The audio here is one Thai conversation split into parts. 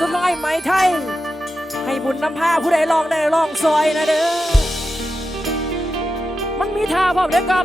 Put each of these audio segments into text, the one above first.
สุดน้อยไหมไทย ให้บุญนำพาผู้ใดลองได้ลองซอยนะเด้อ มันมีท่าพร้อมเด้อกับ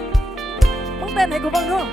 มึงเต้นให้กูบ้างด้วย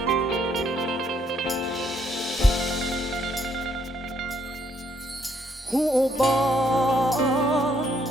หูบอ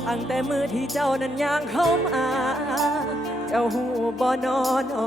ตั้งแต่มือที่เจ้านั้นย่างเข้ามา เจ้าหูบอนอนอ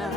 ลา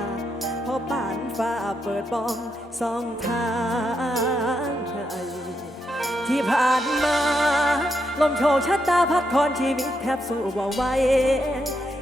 พอป่านฟ้าเปิดบองสองทางให้ ที่ผ่านมา ลมโชคชะตาพักคอนชีวิตแทบสู้บ่ไหว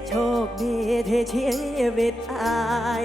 โชคดีที่ชีวิตอาย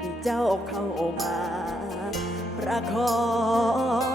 ที่เจ้าเข้ามา ประคอง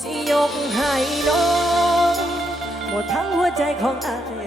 สิยกให้น้องหมดทั้งหัวใจของอาย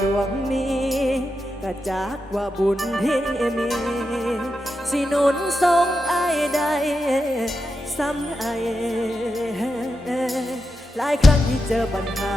ดวงนี้ก็จากว่าบุญที่มี สิหนุนทรงอายได้ซ้ำอาย หลายครั้งที่เจอปัญหา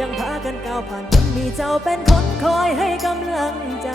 ยังพากันก้าวผ่านจนมีเจ้าเป็นคนคอยให้กำลังใจ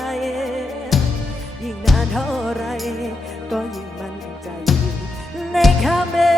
ยิ่งนานเท่าไร ก็ยิ่งมั่นใจ ในคำเดิ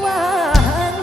หวาน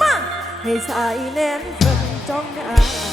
มาให้สายแน่นเพิ่งจ้องหน้า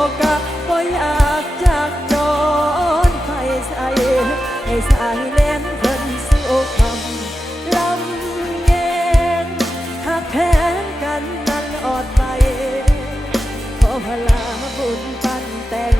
แล้วก็บ่อยากจากย้อนไปใส่ให้สายแน่นเพิ่นสู้คำลำเย็นหักแพงกันนั่นอดไปขอพลาบุญปันแต่ง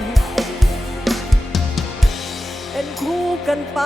เป็นคู่กันไป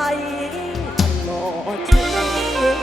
ตลอดชีวิต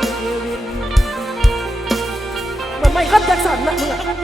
มันไม่คัดจักสันนะมึงอะ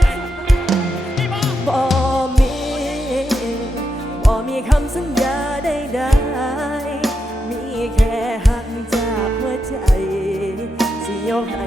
ได้ มีแค่หักจากหัวใจ สิยกให้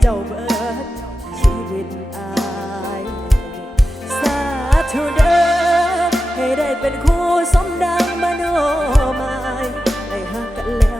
เจ้าเบิดชีวิตอายสาธุเด้อให้ได้เป็นคู่สมดังมโนหมายได้หักกันแล้ว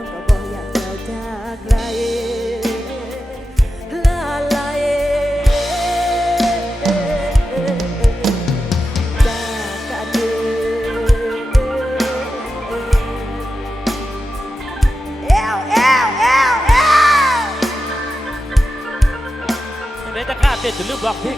เต้นจะลืมร้องเพลง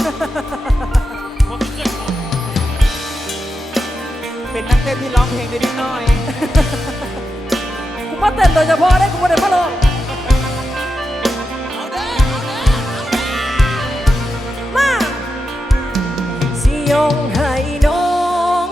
เป็นนักเต้นที่ร้องเพลงได้นิดหน่อย กูมาเต้นโดยเฉพาะได้กูม่ได้มาลมาสิยงให้น้อง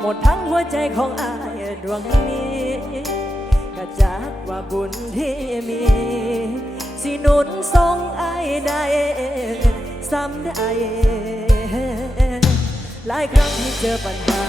หมดทั้งหัวใจของอายดวงนี้ก็จากว่าบุญที่มี สิหนุนทรงไอ้ได้ซ้ำได้หลายครั้งที่เจอปัญหา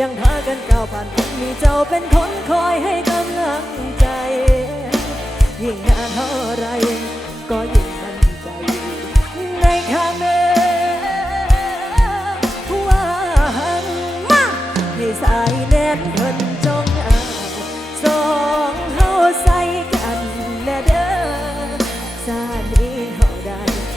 ยังพากันก้าวผ่านมีเจ้าเป็นคนคอยให้กำลังใจ ยิ่งนานเท่าไร ก็ยิ่งมั่นใจ ในข้างเดิน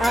ใจ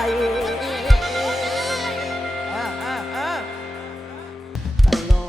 ตลอ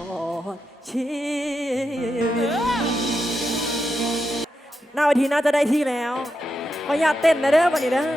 ดชีวิตหน้าเวทีน่าจะได้ที่แล้ว ขออนุญาตเต้นนะเด้อวันนี้เด้อ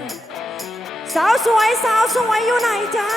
สาวสวยสาวสวยอยู่ไหนจ้า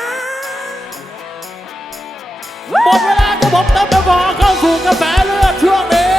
หมดเวลาที่ผมเติมน้ำหอเข้าสู่กาแฟเลือดช่วงนี้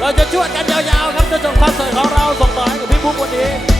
เราจะชวดกันยาวๆครับจนจบคอนเสิร์ตของเราส่งต่อให้กับพี่บุ๊กวันนี้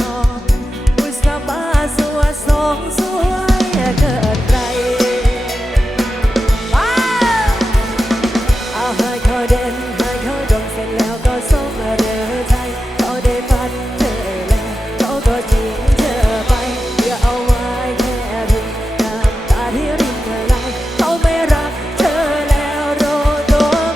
ลอุ้ยสบาสัวสองสวยเกิด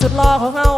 สุดหล่อของเฮา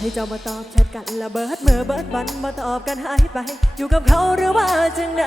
ให้เจ้ามาตอบแชทกันละเบิดเมื่อเบิดบันมาตอบกันหายไป อยู่กับเขาหรือว่าจังไหน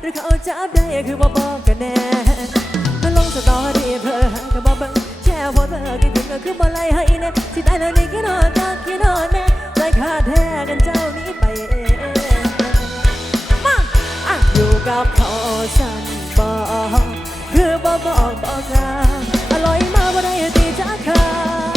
หรือเขาจับได้คือว่าบอกกันแน่มาลงสตอรี่เพื่อกับบอกบัแชร์พอเธอคิดถึงก็คือบ่ไล่ให้แน่ที่ได้แล้วนี่ก็นอนก็คิดนอนแน่ใจขาดแท้กันเจ้านี้ไปเองมาอยู่กับเขาฉันบอกคือบ่บอกบอกกันอร่อยมาบ่ได้ตีจ้าค่ะ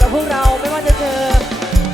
กับพวกเราไม่ว่าจะเจอ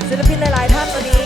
ศิลปินหลาย ๆ ท่านตอนนี้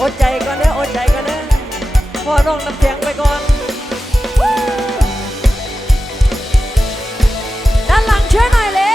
อดใจก่อนนะอดใจก่อนนะพ่อร้องน้ำเสียงไปก่อนด้านหลังเชื่อหน่อยเลย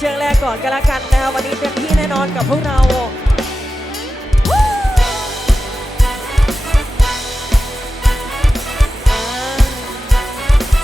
เชิงแรกก่อนก็และกันนะคะวันนี้เต็มที่แน่นอนกับพวกเรา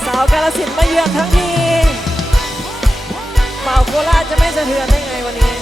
สาวกาลสินมาเยือนทั้งทีเป่าโคราชจะไม่สะเทือนได้ไงวันนี้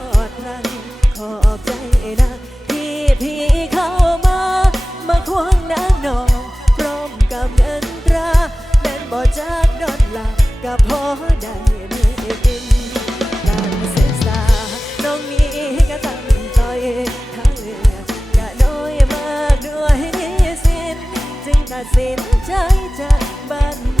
ต่ดสินใจจากบ้านโบ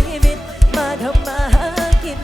ยมิดมาทำมาหากิน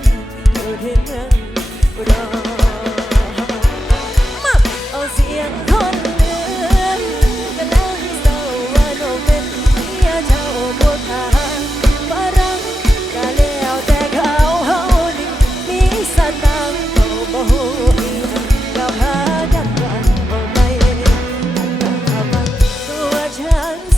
อยู่ที่เมือง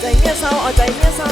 ใจเมียเศร้าเอาใจเมียเศร้า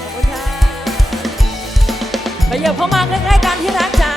ขอบคุณค่ะขยับเข้ามาใกล้ๆกันที่รักจ้า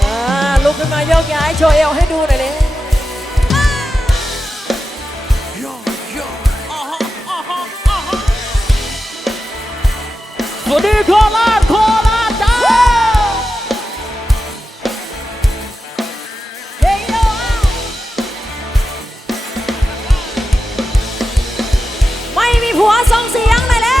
หัวส่งเสียงหน่อยแล้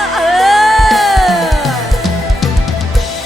วเออ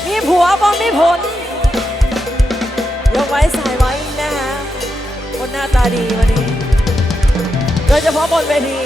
มีผัวบ่มีผลยกไว้สายไว้นะฮะคนหน้าตาดีวันนี้ โดยเฉพาะบนเวที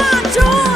one two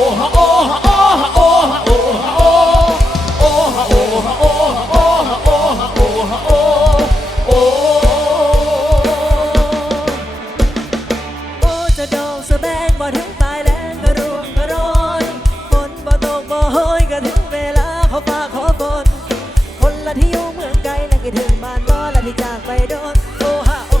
บ้านบ่ละนี่จากไปโดนโอ้ฮะโอ้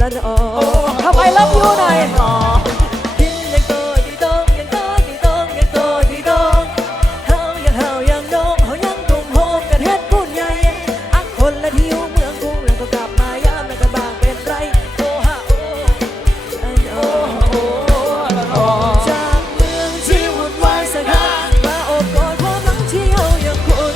ละโอ้เข้าไปรับยูหน่อย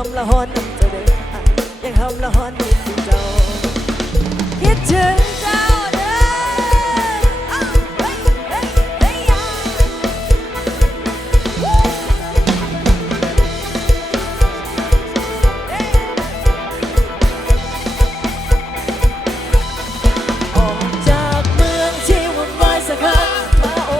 ทำละหอนน้ำเจ้เด้อยังทำละหอนนิดเจ้าคิดถึงเจ้า